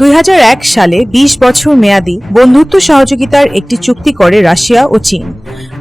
দুই হাজার এক সালে ২০ বছর মেয়াদী বন্ধুত্ব সহযোগিতার একটি চুক্তি করে রাশিয়া ও চীন।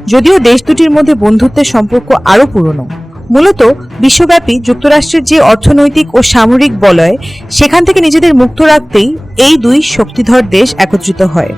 যদিও দেশ দুটির মধ্যে বন্ধুত্বের সম্পর্ক আরও পুরনো। মূলত বিশ্বব্যাপী যুক্তরাষ্ট্রের যে অর্থনৈতিক ও সামরিক বলয়, সেখান থেকে নিজেদের মুক্ত রাখতেই এই দুই শক্তিধর দেশ একত্রিত হয়।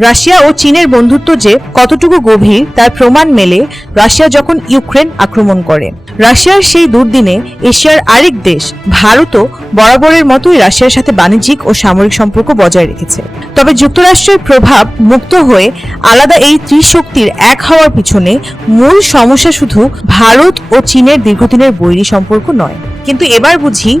রাশিয়া ও চীনের বন্ধুত্ব যে কতটুকু গভীর, তার প্রমাণ মেলে রাশিয়া যখন ইউক্রেন আক্রমণ করে। রাশিয়ার সেই দুর্দিনে এশিয়ার আরেক দেশ, ভারতও বরাবরের মতোই রাশিয়ার সাথে বাণিজ্যিক ও সামরিক সম্পর্ক বজায় রেখেছে। তবে যুক্তরাষ্ট্রের প্রভাব মুক্ত হয়ে আলাদা এই ত্রিশক্তির এক হওয়ার পিছনে মূল সমস্যা শুধু ভারত ও চীনের দীর্ঘদিনের বৈরী সম্পর্ক নয়। কিন্তু এবার বুঝি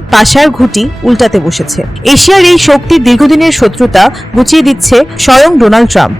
পাশার ঘুটি উল্টাতে বসেছে। এশিয়ার এই শক্তির দীর্ঘদিনের শত্রুতা গুছিয়ে দিচ্ছে স্বয়ং ডোনাল্ড ট্রাম্প।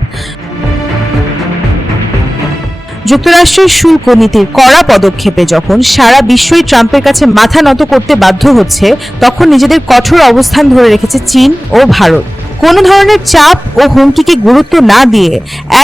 যুক্তরাষ্ট্রের শুল্ক নীতির কড়া পদক্ষেপে যখন সারা বিশ্বই ট্রাম্পের কাছে মাথা নত করতে বাধ্য হচ্ছে, তখন নিজেদের কঠোর অবস্থান ধরে রেখেছে চীন ও ভারত। কোনো ধরনের চাপ ও হুমকিকে গুরুত্ব না দিয়ে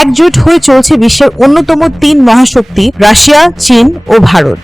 একজোট হয়ে চলছে বিশ্বের অন্যতম তিন মহাশক্তি, রাশিয়া, চীন ও ভারত।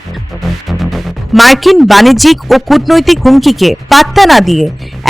মার্কিন বাণিজ্যিক ও কূটনৈতিক হুমকিকে পাত্তা না দিয়ে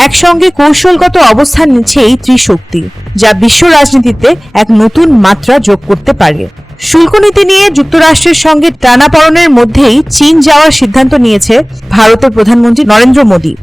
একসঙ্গে কৌশলগত অবস্থান নিচ্ছে এই ত্রিশক্তি। যা বিশ্ব রাজনীতিতে এক নতুন মাত্রা যোগ করতে পারে। শুল্ক নীতি নিয়ে যুক্তরাষ্ট্রের সঙ্গে টানাপড়নের মধ্যেই চীন যাওয়ার সিদ্ধান্ত নিয়েছে ভারতের প্রধানমন্ত্রী নরেন্দ্র মোদী।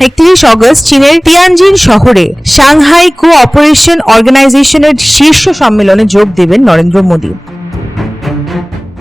একত্রিশ অগস্ট চীনের তিয়ানজিন শহরে সাংহাই কোঅপারেশন অর্গানাইজেশনের শীর্ষ সম্মেলনে যোগ দেবেন নরেন্দ্র মোদী।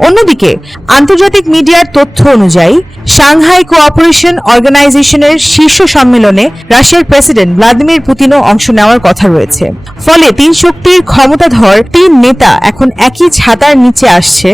অন্যদিকে, আন্তর্জাতিক মিডিয়ার তথ্য অনুযায়ী, সাংহাই কোঅপারেশন অর্গানাইজেশনের শীর্ষ সম্মেলনে রাশিয়ার প্রেসিডেন্ট ভ্লাদিমির পুতিনও অংশ নেওয়ার কথা রয়েছে। ফলে তিন শক্তির ক্ষমতাধর তিন নেতা এখন একই ছাতার নিচে আসছে,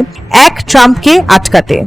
এক ট্রাম্পকে আটকাতে।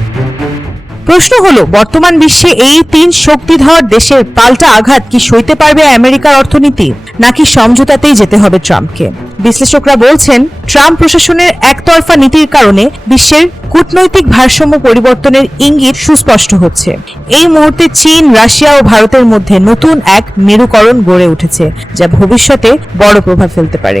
প্রশ্ন হলো, বর্তমান বিশ্বে এই তিন শক্তিধর দেশের পাল্টা আঘাত কি সইতে পারবে আমেরিকার অর্থনীতি? নাকি সমঝোতাতেই যেতে হবে ট্রাম্পকে? বিশ্লেষকরা বলছেন, ট্রাম্প প্রশাসনের একতরফা নীতির কারণে বিশ্বের কূটনৈতিক ভারসাম্য পরিবর্তনের ইঙ্গিত সুস্পষ্ট হচ্ছে। এই মুহূর্তে চীন, রাশিয়া ও ভারতের মধ্যে নতুন এক মেরুকরণ গড়ে উঠেছে, যা ভবিষ্যতে বড় প্রভাব ফেলতে পারে।